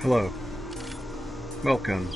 Hello. Welcome.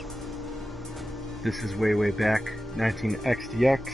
This is Way Way Back 19XX.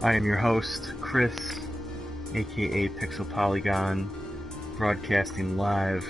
I am your host, Chris, aka Pixel Polygon, broadcasting live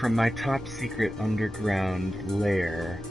from my top secret underground lair.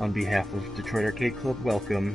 On behalf of Detroit Arcade Club, welcome.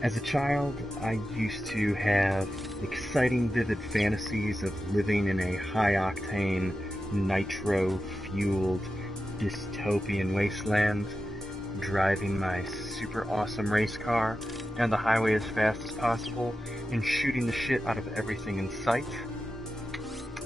As a child, I used to have exciting, vivid fantasies of living in a high octane, nitro fueled dystopian wasteland, driving my super awesome race car down the highway as fast as possible, and shooting the shit out of everything in sight.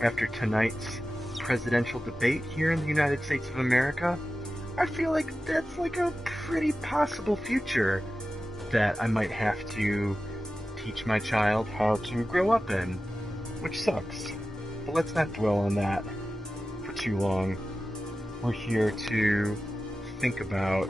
After tonight's presidential debate here in the United States of America, I feel like that's like a pretty possible future that I might have to teach my child how to grow up in, which sucks. But let's not dwell on that for too long. We're here to think about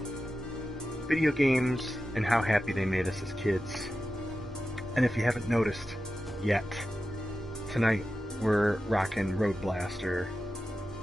video games and how happy they made us as kids. And if you haven't noticed yet, tonight we're rocking Road Blaster.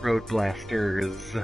Road Blasters,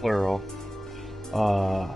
plural. Uh,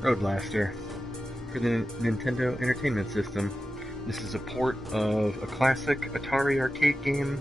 Road Blaster for the Nintendo Entertainment System. This is a port of a classic Atari arcade game.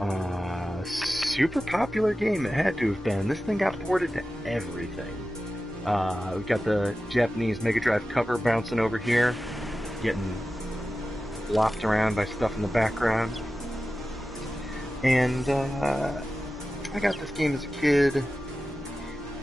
Uh, super popular game it had to have been. This thing got ported to everything. Uh, we've got the Japanese Mega Drive cover bouncing over here, getting lopped around by stuff in the background. And uh, I got this game as a kid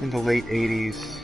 in the late 80s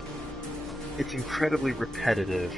it's incredibly repetitive,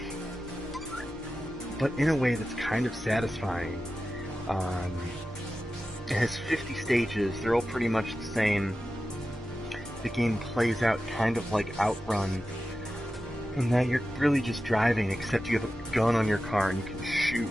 but in a way that's kind of satisfying. Um, it has 50 stages, they're all pretty much the same. The game plays out kind of like Outrun, in that you're really just driving, except you have a gun on your car and you can shoot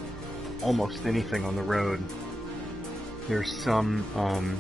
almost anything on the road. There's some um,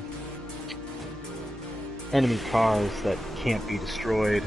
enemy cars that can't be destroyed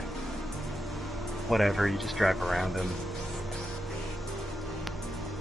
whatever, you just drive around them.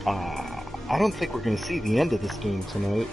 Uh, I don't think we're going to see the end of this game tonight.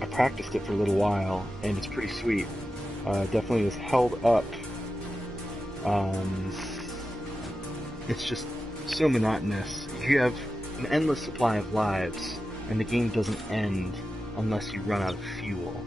I practiced it for a little while, and it's pretty sweet. Uh, definitely is held up. Um, it's just so monotonous. You have an endless supply of lives, and the game doesn't end unless you run out of fuel.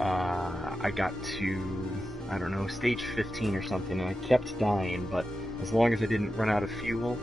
Uh, I got to I don't know, stage 15 or something, and I kept dying, but as long as I didn't run out of fuel,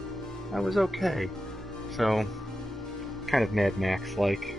I was okay. So, kind of Mad Max like.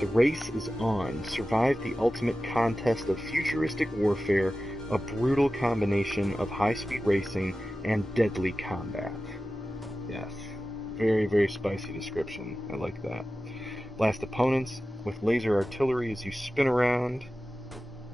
The race is on. Survive the ultimate contest of futuristic warfare, a brutal combination of high speed racing and deadly combat. Yes. Very, very spicy description. I like that. Blast opponents with laser artillery as you spin around.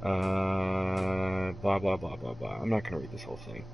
Uh, blah, blah, blah, blah, blah. I'm not going to read this whole thing.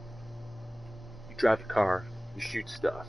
You drive a car, you shoot stuff.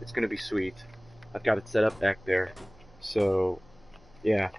It's going to be sweet. I've got it set up back there. So, yeah.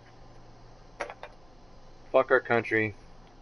Fuck our country.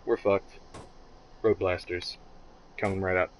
We're fucked. Road blasters. Coming right up.